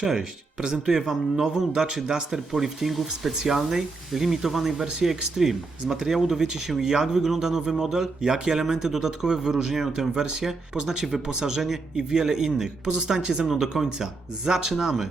Cześć, prezentuję Wam nową Dacia Duster po liftingu w specjalnej, limitowanej wersji Extreme. Z materiału dowiecie się jak wygląda nowy model, jakie elementy dodatkowe wyróżniają tę wersję, poznacie wyposażenie i wiele innych. Pozostańcie ze mną do końca. Zaczynamy!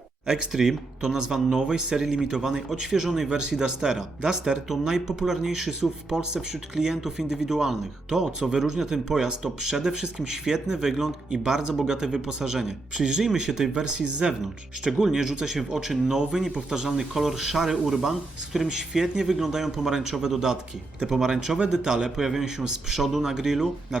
Extreme to nazwa nowej serii limitowanej odświeżonej wersji Dustera. Duster to najpopularniejszy SUV w Polsce wśród klientów indywidualnych. To, co wyróżnia ten pojazd, to przede wszystkim świetny wygląd i bardzo bogate wyposażenie. Przyjrzyjmy się tej wersji z zewnątrz. Szczególnie rzuca się w oczy nowy, niepowtarzalny kolor szary Urban, z którym świetnie wyglądają pomarańczowe dodatki. Te pomarańczowe detale pojawiają się z przodu na grillu, na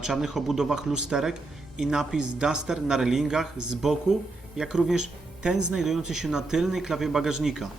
czarnych obudowach lusterek i napis Duster na relingach z boku, jak również ten znajdujący się na tylnej klawie bagażnika.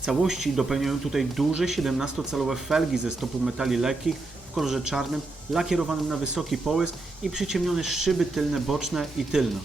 Całości dopełniają tutaj duże 17-calowe felgi ze stopu metali lekkich w kolorze czarnym, lakierowanym na wysoki połysk i przyciemnione szyby tylne boczne i tylne.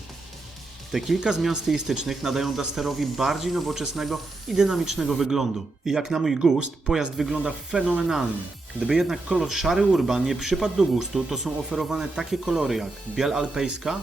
Te kilka zmian stylistycznych nadają Dusterowi bardziej nowoczesnego i dynamicznego wyglądu. I jak na mój gust, pojazd wygląda fenomenalnie. Gdyby jednak kolor szary Urban nie przypadł do gustu, to są oferowane takie kolory jak biel alpejska,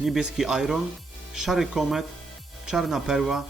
niebieski Iron, szary Komet, czarna perła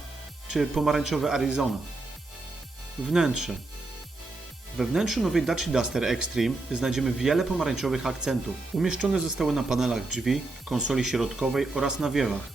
czy pomarańczowy Arizona. Wnętrze. We wnętrzu nowej Dacia Duster Extreme znajdziemy wiele pomarańczowych akcentów. Umieszczone zostały na panelach drzwi, konsoli środkowej oraz na wiewach.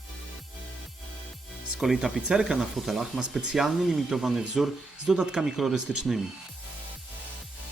Z kolei tapicerka na fotelach ma specjalny limitowany wzór z dodatkami kolorystycznymi.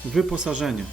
Wyposażenie.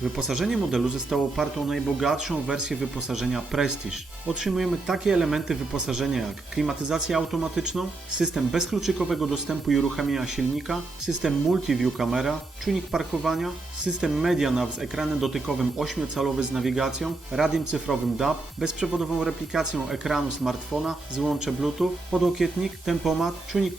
Wyposażenie modelu zostało oparte o najbogatszą wersję wyposażenia Prestige. Otrzymujemy takie elementy wyposażenia jak klimatyzację automatyczną, system bezkluczykowego dostępu i uruchamiania silnika, system Multi-View Camera, czujnik parkowania, system Media Nav z ekranem dotykowym 8-calowy z nawigacją, radiem cyfrowym DAB, bezprzewodową replikacją ekranu smartfona, złącze Bluetooth, podłokietnik, tempomat, czujnik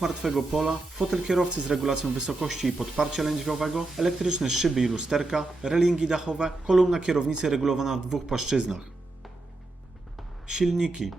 martwego pola, fotel kierowcy z regulacją wysokości i podparcia lędźwiowego, elektryczne szyby i lusterka, relingi dachowe, kolumna kierownicy regulowana w dwóch płaszczyznach. Silniki.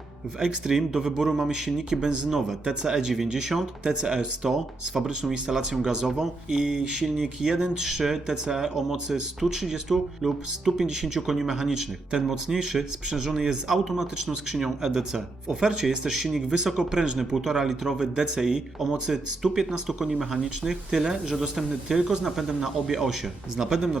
W Extreme do wyboru mamy silniki benzynowe TCE 90, TCE 100 z fabryczną instalacją gazową i silnik 1.3 TCE o mocy 130 lub 150 koni mechanicznych. Ten mocniejszy sprzężony jest z automatyczną skrzynią EDC. W ofercie jest też silnik wysokoprężny 1,5 litrowy DCI o mocy 115 koni mechanicznych, tyle że dostępny tylko z napędem na obie osie. Z napędem na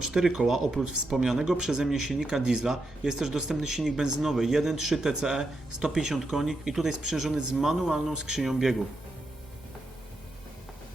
4 koła oprócz wspomnianego przeze mnie silnika diesla jest też dostępny silnik benzynowy 1.3 TCE 150 koni i tutaj sprzężony z manualną skrzynią biegów.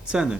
Ceny.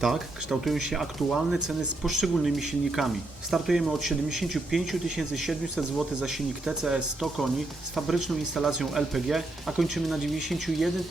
Tak, kształtują się aktualne ceny z poszczególnymi silnikami. Startujemy od 75 700 zł za silnik TCE 100 koni z fabryczną instalacją LPG, a kończymy na 91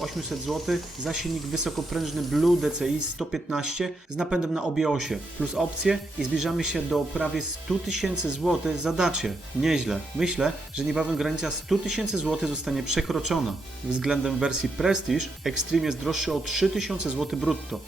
800 zł za silnik wysokoprężny Blue DCI 115 z napędem na obie osie, plus opcje i zbliżamy się do prawie 100 tysięcy zł za dacie. Nieźle. Myślę, że niebawem granica 100 tysięcy zł zostanie przekroczona. Względem wersji Prestige Extreme jest droższy o 3000 zł brutto.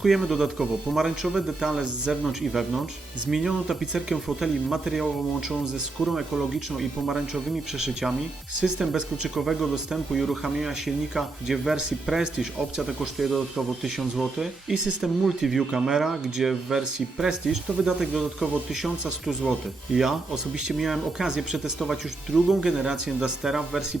Zyskujemy dodatkowo pomarańczowe detale z zewnątrz i wewnątrz, zmienioną tapicerkę foteli materiałową łączoną ze skórą ekologiczną i pomarańczowymi przeszyciami, system bezkluczykowego dostępu i uruchamiania silnika, gdzie w wersji Prestige opcja ta kosztuje dodatkowo 1000 zł i system Multi-View Camera, gdzie w wersji Prestige to wydatek dodatkowo 1100 zł. Ja osobiście miałem okazję przetestować już drugą generację Dustera w wersji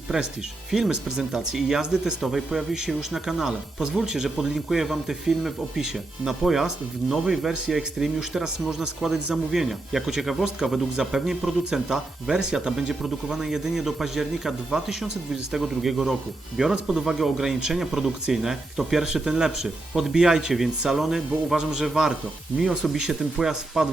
Prestige. Filmy z prezentacji i jazdy testowej pojawiły się już na kanale. Pozwólcie, że podlinkuję Wam te filmy w opisie. Na pojazd w nowej wersji Extreme już teraz można składać zamówienia. Jako ciekawostka, według zapewnień producenta, wersja ta będzie produkowana jedynie do października 2022 roku. Biorąc pod uwagę ograniczenia produkcyjne, kto pierwszy, ten lepszy. Podbijajcie więc salony, bo uważam, że warto. Mi osobiście ten pojazd wpadł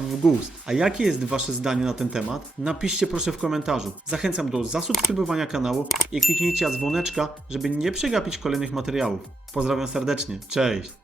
w gust. A jakie jest Wasze zdanie na ten temat? Napiszcie proszę w komentarzu. Zachęcam do zasubskrybowania kanału i kliknijcie dzwoneczka, żeby nie przegapić kolejnych materiałów. Pozdrawiam serdecznie. Cześć!